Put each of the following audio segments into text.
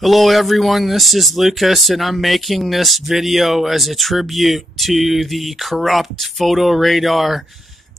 Hello everyone, this is Lucas and I'm making this video as a tribute to the corrupt photo radar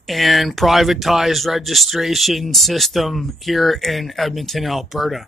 and privatized registration system here in Edmonton, Alberta.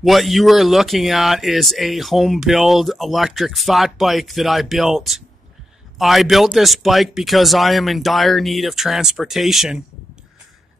What you are looking at is a home build electric fat bike that I built. I built this bike because I am in dire need of transportation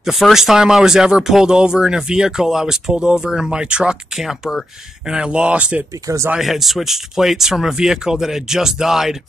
the first time I was ever pulled over in a vehicle, I was pulled over in my truck camper and I lost it because I had switched plates from a vehicle that had just died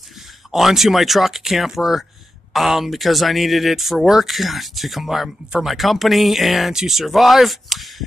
onto my truck camper um, because I needed it for work, to come for my company, and to survive.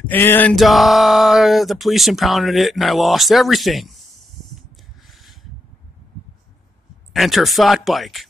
And uh, the police impounded it, and I lost everything. Enter Fat Bike.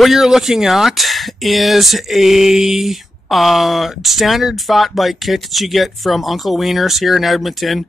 What you're looking at is a uh, standard fat bike kit that you get from Uncle Wiener's here in Edmonton,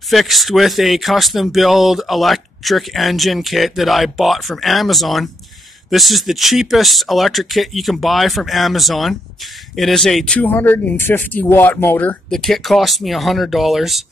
fixed with a custom build electric engine kit that I bought from Amazon. This is the cheapest electric kit you can buy from Amazon. It is a 250 watt motor. The kit cost me $100.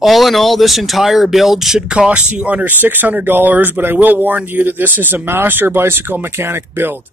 All in all, this entire build should cost you under $600, but I will warn you that this is a master bicycle mechanic build.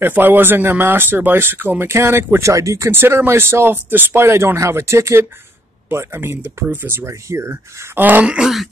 If I wasn't a master bicycle mechanic, which I do consider myself, despite I don't have a ticket, but I mean, the proof is right here. Um,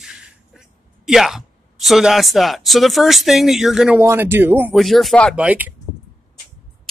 yeah, so that's that. So the first thing that you're going to want to do with your fat bike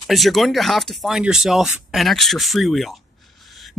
is you're going to have to find yourself an extra freewheel.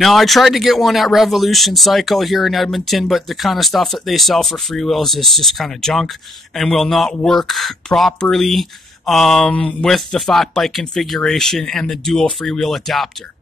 Now, I tried to get one at Revolution Cycle here in Edmonton, but the kind of stuff that they sell for free freewheels is just kind of junk and will not work properly um, with the fat bike configuration and the dual freewheel adapter.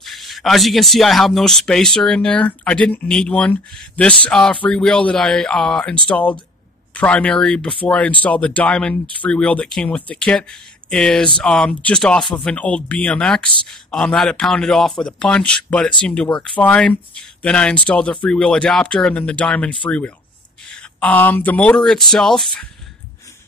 As you can see, I have no spacer in there. I didn't need one. This uh, freewheel that I uh, installed primary before I installed the diamond freewheel that came with the kit is um, just off of an old BMX um, that it pounded off with a punch, but it seemed to work fine. Then I installed the freewheel adapter and then the diamond freewheel. Um, the motor itself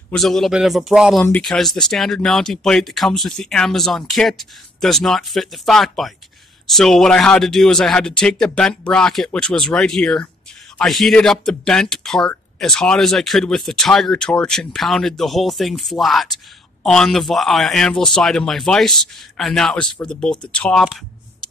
was a little bit of a problem because the standard mounting plate that comes with the Amazon kit does not fit the fat bike. So what I had to do is I had to take the bent bracket, which was right here. I heated up the bent part as hot as I could with the tiger torch and pounded the whole thing flat on the uh, anvil side of my vise, and that was for the both the top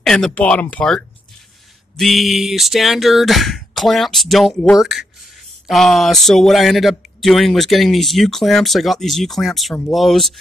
and the bottom part. The standard clamps don't work, uh, so what I ended up doing was getting these U clamps. I got these U clamps from Lowe's.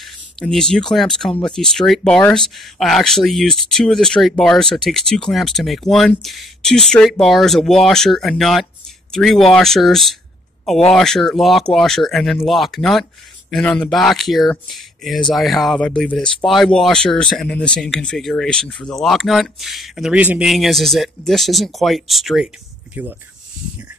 And these U clamps come with these straight bars. I actually used two of the straight bars, so it takes two clamps to make one. Two straight bars, a washer, a nut, three washers, a washer, lock washer, and then lock nut. And on the back here is I have, I believe it is five washers and then the same configuration for the lock nut. And the reason being is, is that this isn't quite straight. If you look here,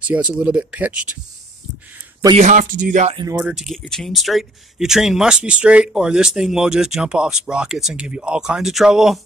see how it's a little bit pitched? But you have to do that in order to get your chain straight. Your chain must be straight or this thing will just jump off sprockets and give you all kinds of trouble.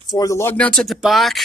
For the lug nuts at the back,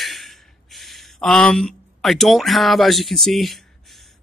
um, I don't have, as you can see,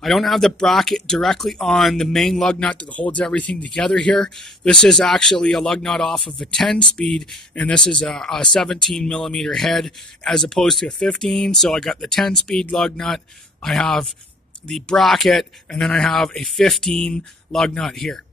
I don't have the bracket directly on the main lug nut that holds everything together here. This is actually a lug nut off of a 10 speed, and this is a, a 17 millimeter head as opposed to a 15. So I got the 10 speed lug nut. I have the bracket, and then I have a 15 lug nut here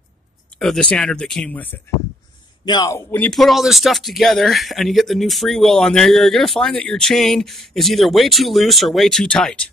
of the standard that came with it. Now, when you put all this stuff together and you get the new freewheel on there, you're going to find that your chain is either way too loose or way too tight.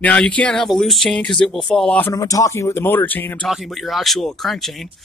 Now, you can't have a loose chain because it will fall off. And I'm not talking about the motor chain, I'm talking about your actual crank chain.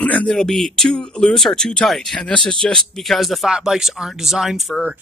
And it'll be too loose or too tight. And this is just because the fat bikes aren't designed for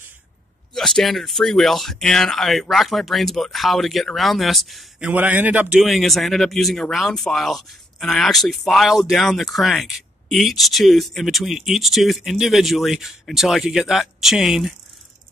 a standard freewheel. And I racked my brains about how to get around this. And what I ended up doing is I ended up using a round file and I actually filed down the crank, each tooth in between each tooth individually until I could get that chain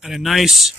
at a nice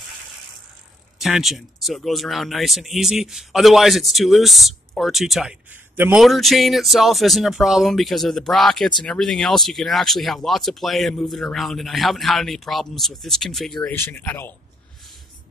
tension. So it goes around nice and easy. Otherwise, it's too loose or too tight. The motor chain itself isn't a problem because of the brackets and everything else. You can actually have lots of play and move it around, and I haven't had any problems with this configuration at all.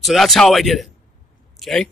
So that's how I did it. Okay?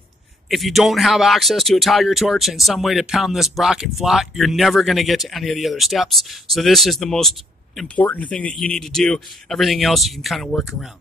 If you don't have access to a Tiger Torch and some way to pound this bracket flat, you're never going to get to any of the other steps. So this is the most important thing that you need to do. Everything else you can kind of work around.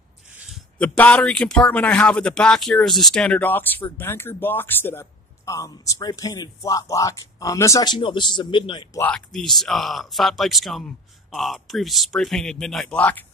The battery compartment I have at the back here is a standard Oxford banker box that I um, spray painted flat black. Um, this actually, no, this is a midnight black. These uh, fat bikes come uh, pre spray painted midnight black.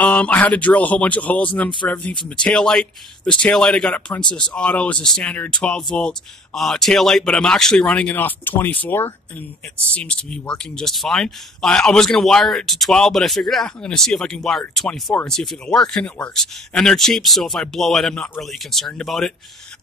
Um, I had to drill a whole bunch of holes in them for everything from the tail light. This tail light I got at Princess Auto is a standard 12 volt uh, tail light, but I'm actually running it off 24, and it seems to be working just fine. I, I was going to wire it to 12, but I figured ah, I'm going to see if I can wire it to 24 and see if it'll work, and it works. And they're cheap, so if I blow it, I'm not really concerned about it.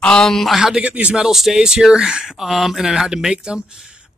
Um, I had to get these metal stays here, um, and I had to make them.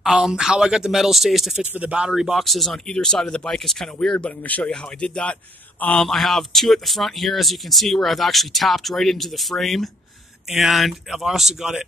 Um, how I got the metal stays to fit for the battery boxes on either side of the bike is kind of weird, but I'm going to show you how I did that. Um, I have two at the front here, as you can see, where I've actually tapped right into the frame. And I've also got it,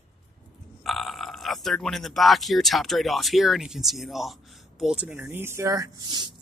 uh, a third one in the back here, tapped right off here, and you can see it all bolted underneath there.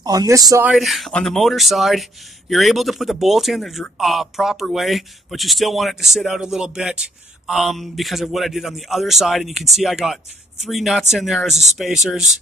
On this side, on the motor side, you're able to put the bolt in the uh, proper way, but you still want it to sit out a little bit um, because of what I did on the other side. And you can see I got three nuts in there as the spacers.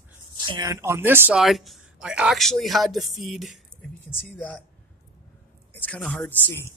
And on this side, I actually had to feed, if you can see that, it's kind of hard to see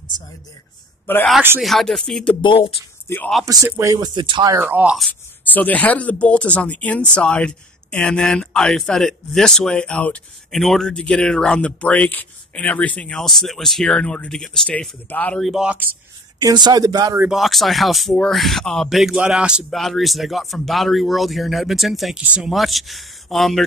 inside there. But I actually had to feed the bolt the opposite way with the tire off. So the head of the bolt is on the inside, and then I fed it this way out in order to get it around the brake and everything else that was here in order to get the stay for the battery box. Inside the battery box, I have four uh, big lead acid batteries that I got from Battery World here in Edmonton. Thank you so much. Um, they're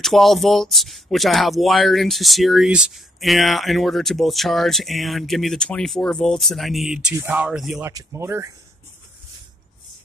12 volts, which I have wired into series and, in order to both charge and give me the 24 volts that I need to power the electric motor.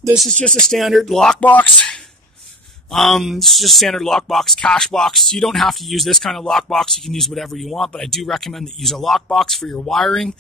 This is just a standard lock box. Um, it's just standard lockbox, cash box. You don't have to use this kind of lockbox. You can use whatever you want, but I do recommend that you use a lockbox for your wiring.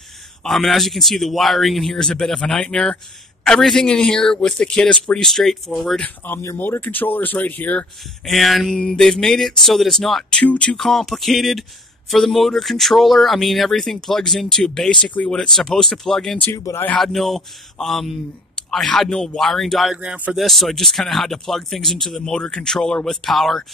Um, and as you can see, the wiring in here is a bit of a nightmare. Everything in here with the kit is pretty straightforward. Um, your motor controller is right here, and they've made it so that it's not too too complicated for the motor controller. I mean, everything plugs into basically what it's supposed to plug into, but I had no, um, I had no wiring diagram for this, so I just kind of had to plug things into the motor controller with power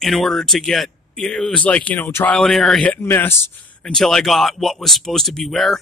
in order to get. It was like you know trial and error, hit and miss until I got what was supposed to be where.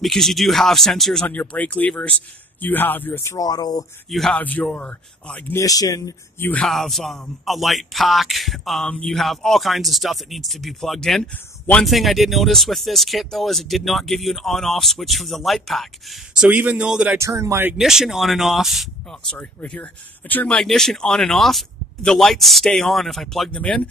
Because you do have sensors on your brake levers you have your throttle, you have your uh, ignition, you have um, a light pack, um, you have all kinds of stuff that needs to be plugged in. One thing I did notice with this kit though is it did not give you an on-off switch for the light pack. So even though that I turned my ignition on and off, oh sorry, right here, I turned my ignition on and off, the lights stay on if I plug them in.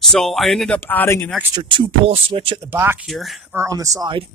So I ended up adding an extra two pole switch at the back here, or on the side,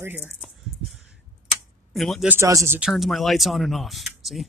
right here. And what this does is it turns my lights on and off. See?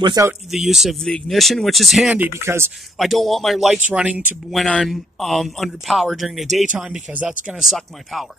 Without the use of the ignition, which is handy because I don't want my lights running to when I'm um, under power during the daytime because that's going to suck my power.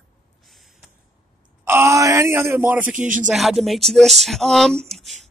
Uh, any other modifications I had to make to this? Um,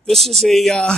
this is a uh,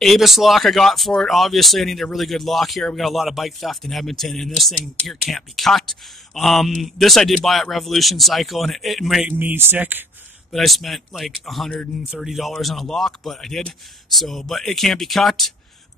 ABUS lock I got for it. Obviously, I need a really good lock here. We got a lot of bike theft in Edmonton, and this thing here can't be cut. Um, this I did buy at Revolution Cycle, and it, it made me sick that I spent like $130 on a lock, but I did. So, but it can't be cut.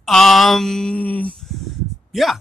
Um, yeah.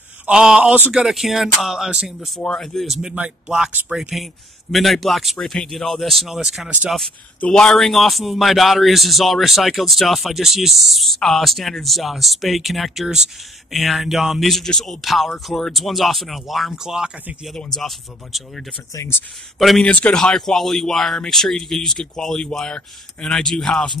Uh, also got a can, uh, I was saying before, I think it was Midnight Black spray paint. Midnight Black spray paint did all this and all this kind of stuff. The wiring off of my batteries is all recycled stuff. I just use uh, uh, spade connectors, and um, these are just old power cords. One's off an alarm clock. I think the other one's off of a bunch of other different things. But I mean, it's good high quality wire. Make sure you use good quality wire. And I do have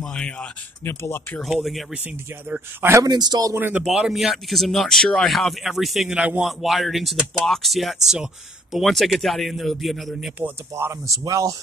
my uh, nipple up here holding everything together. I haven't installed one in the bottom yet because I'm not sure I have everything that I want wired into the box yet. So but once I get that in, there'll be another nipple at the bottom as well.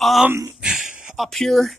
Um, up here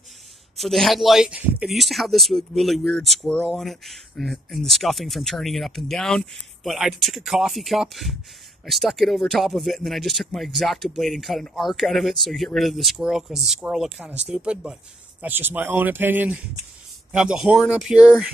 for the headlight, it used to have this really weird squirrel on it and the scuffing from turning it up and down. But I took a coffee cup, I stuck it over top of it, and then I just took my X-Acto blade and cut an arc out of it so you get rid of the squirrel because the squirrel looked kind of stupid, but that's just my own opinion. I have the horn up here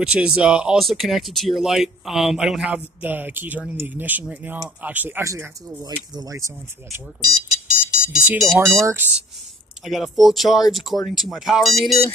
which is uh, also connected to your light. Um, I don't have the key turning the ignition right now. Actually, actually, I have to light the lights on for that to work. You can see the horn works. I got a full charge according to my power meter,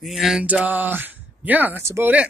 and uh, yeah, that's about it.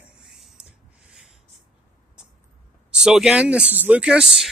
So again, this is Lucas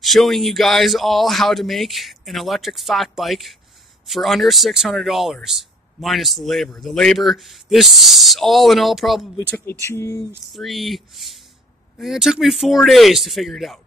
showing you guys all how to make an electric fat bike for under $600 minus the labor. The labor, this all in all probably took me two, three, eh, it took me four days to figure it out.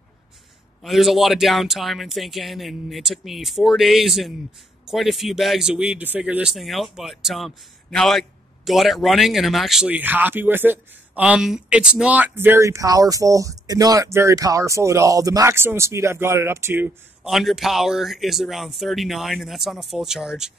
Uh, there's a lot of downtime and thinking, and it took me four days and quite a few bags of weed to figure this thing out. But um, now I got it running, and I'm actually happy with it. Um, it's not very powerful, not very powerful at all. The maximum speed I've got it up to under power is around 39, and that's on a full charge.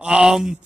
Um,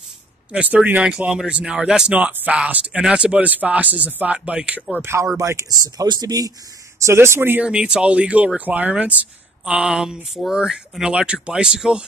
that's 39 kilometers an hour. That's not fast, and that's about as fast as a fat bike or a power bike is supposed to be. So this one here meets all legal requirements um, for an electric bicycle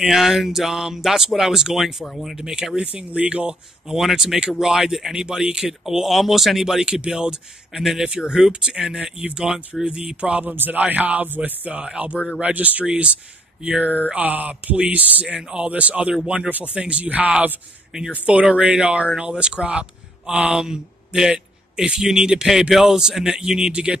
and um, that's what I was going for. I wanted to make everything legal. I wanted to make a ride that anybody could, well, almost anybody could build. And then if you're hooped and that you've gone through the problems that I have with uh, Alberta registries, your uh, police, and all this other wonderful things you have, and your photo radar and all this crap, um, that if you need to pay bills and that you need to get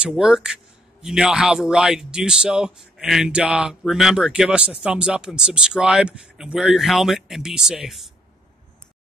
to work, you now have a ride to do so. And uh, remember, give us a thumbs up and subscribe and wear your helmet and be safe.